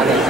Vale.